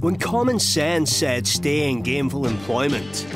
when common sense said stay in gainful employment,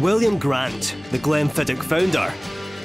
William Grant, the Glenfiddich founder,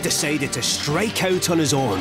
decided to strike out on his own.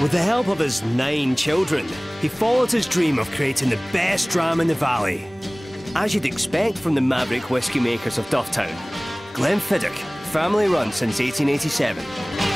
With the help of his nine children, he followed his dream of creating the best dram in the valley. As you'd expect from the maverick whisky makers of Dufftown, Glenfiddich, family run since 1887.